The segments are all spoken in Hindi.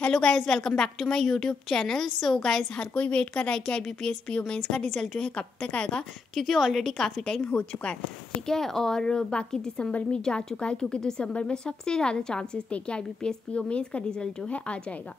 Hello guys welcome back to my YouTube channel so guys हर कोई वेट कर रहा है कि I B P S P O का रिज़ल्ट जो है कब तक आएगा क्योंकि ऑलरेडी काफ़ी टाइम हो चुका है। ठीक है और बाकी दिसंबर में जा चुका है क्योंकि दिसंबर में सबसे ज़्यादा चांसेस थे कि I B P S P O का रिज़ल्ट जो है आ जाएगा।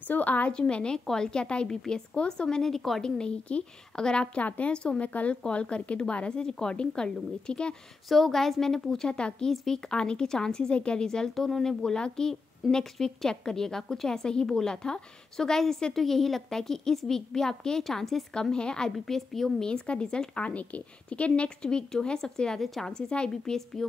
सो so, आज मैंने कॉल किया था IBPS को सो so, मैंने रिकॉर्डिंग नहीं की। अगर आप चाहते हैं सो so, मैं कल कॉल करके दोबारा से रिकॉर्डिंग कर लूँगी ठीक है? सो so, गाइज़ मैंने पूछा था कि इस वीक आने के चांसेस है क्या रिज़ल्ट तो उन्होंने बोला कि नेक्स्ट वीक चेक करिएगा। कुछ ऐसा ही बोला था। सो so गाइज़ इससे तो यही लगता है कि इस वीक भी आपके चांसेस कम है I B P S P O mains का रिज़ल्ट आने के। ठीक है नेक्स्ट वीक जो है सबसे ज़्यादा चांसेस है I B P S P O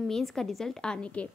mains का रिज़ल्ट आने के।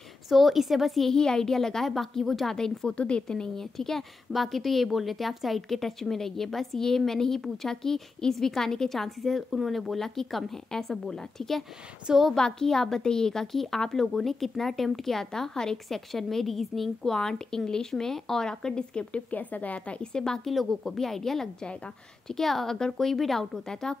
सो so, इससे बस यही आइडिया लगा है बाकी वो ज़्यादा इन्फो तो देते नहीं है ठीक है? बाकी तो ये बोल रहे थे आप साइड के टच में रहिए। बस ये मैंने ही पूछा कि इस वीक आने के चांसेस है उन्होंने बोला कि कम है ऐसा बोला ठीक है? सो so, बाकी आप बताइएगा कि आप लोगों ने कितना अटैम्प्ट किया था हर एक सेक्शन में रीजनिंग क्वांट इंग्लिश में और आपका डिस्क्रिप्टिव कैसा गया था? इससे बाकी लोगों को भी आइडिया लग जाएगा ठीक है? अगर कोई भी डाउट होता है तो आप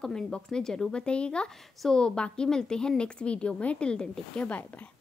कमेंट बॉक्स में ज़रूर बताइएगा। सो so, बाकी मिलते हैं नेक्स्ट वीडियो में। टिल दिन टिक के बाय बाय